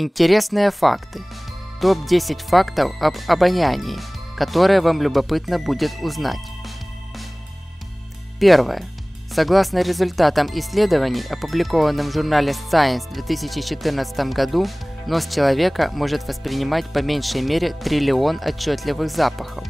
Интересные факты. Топ-10 фактов об обонянии, которые вам любопытно будет узнать. Первое. Согласно результатам исследований, опубликованным в журнале Science в 2014 году, нос человека может воспринимать по меньшей мере триллион отчетливых запахов.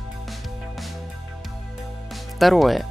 Второе.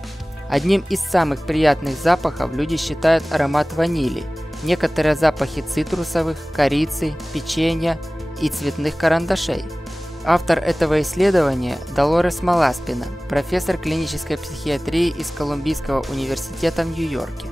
Одним из самых приятных запахов люди считают аромат ванили – некоторые запахи цитрусовых, корицы, печенья и цветных карандашей. Автор этого исследования – Долорес Маласпина, профессор клинической психиатрии из Колумбийского университета в Нью-Йорке.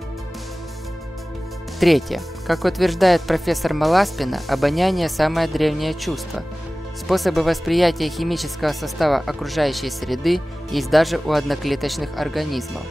Третье. Как утверждает профессор Маласпина, обоняние – самое древнее чувство. Способы восприятия химического состава окружающей среды есть даже у одноклеточных организмов.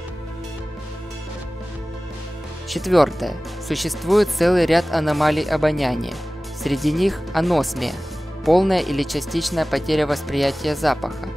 Четвертое. Существует целый ряд аномалий обоняния. Среди них аносмия – полная или частичная потеря восприятия запаха.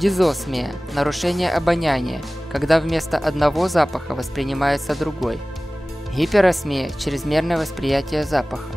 Дизосмия – нарушение обоняния, когда вместо одного запаха воспринимается другой. Гиперосмия – чрезмерное восприятие запаха.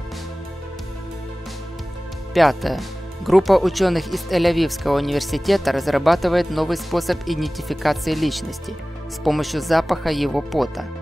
Пятое. Группа ученых из Тель-Авивского университета разрабатывает новый способ идентификации личности с помощью запаха его пота –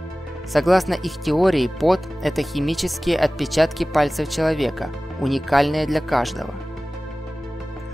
Согласно их теории, пот – это химические отпечатки пальцев человека, уникальные для каждого.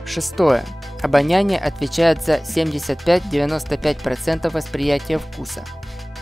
Шестое. Обоняние отвечает за 75-95% восприятия вкуса.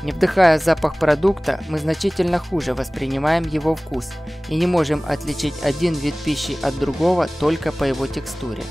Не вдыхая запах продукта, мы значительно хуже воспринимаем его вкус и не можем отличить один вид пищи от другого только по его текстуре.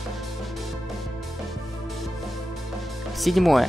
Седьмое.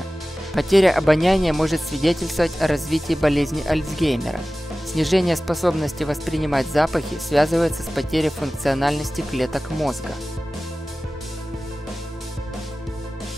Потеря обоняния может свидетельствовать о развитии болезни Альцгеймера. Снижение способности воспринимать запахи связывается с потерей функциональности клеток мозга.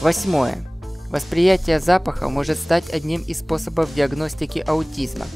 Восьмое. Восприятие запаха может стать одним из способов диагностики аутизма.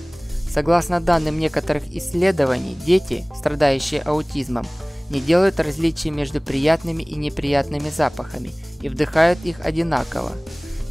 Согласно данным некоторых исследований, дети, страдающие аутизмом, не делают различий между приятными и неприятными запахами и вдыхают их одинаково,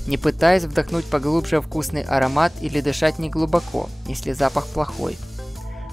не пытаясь вдохнуть поглубже вкусный аромат или дышать неглубоко, если запах плохой.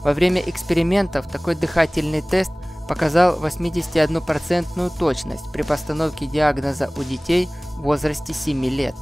Во время экспериментов такой дыхательный тест показал 81% точность при постановке диагноза у детей в возрасте 7 лет.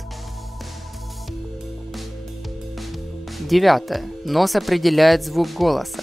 Девятое. Нос определяет звук голоса.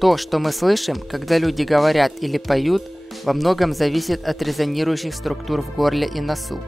То, что мы слышим, когда люди говорят или поют, во многом зависит от резонирующих структур в горле и носу.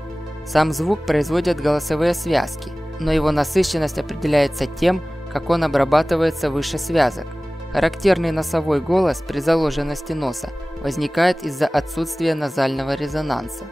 Сам звук производят голосовые связки, но его насыщенность определяется тем, как он обрабатывается выше связок. Характерный носовой голос при заложенности носа возникает из-за отсутствия назального резонанса.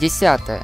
Десятое.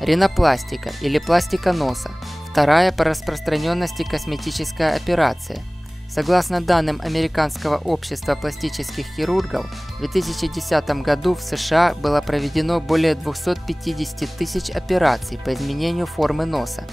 Ринопластика или пластика носа. Вторая по распространенности косметическая операция – Согласно данным Американского общества пластических хирургов, в 2010 году в США было проведено более 250 тысяч операций по изменению формы носа.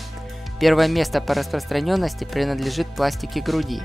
Первое место по распространенности принадлежит пластике груди.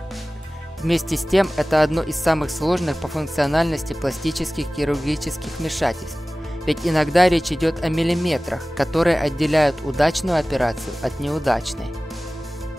Вместе с тем, это одно из самых сложных по функциональности пластических хирургических вмешательств. Ведь иногда речь идет о миллиметрах, которые отделяют удачную операцию от неудачной.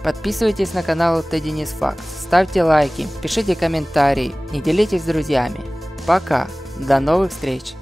Подписывайтесь на канал Ньюс Факт, ставьте лайки, пишите комментарии и делитесь с друзьями. Пока, до новых встреч!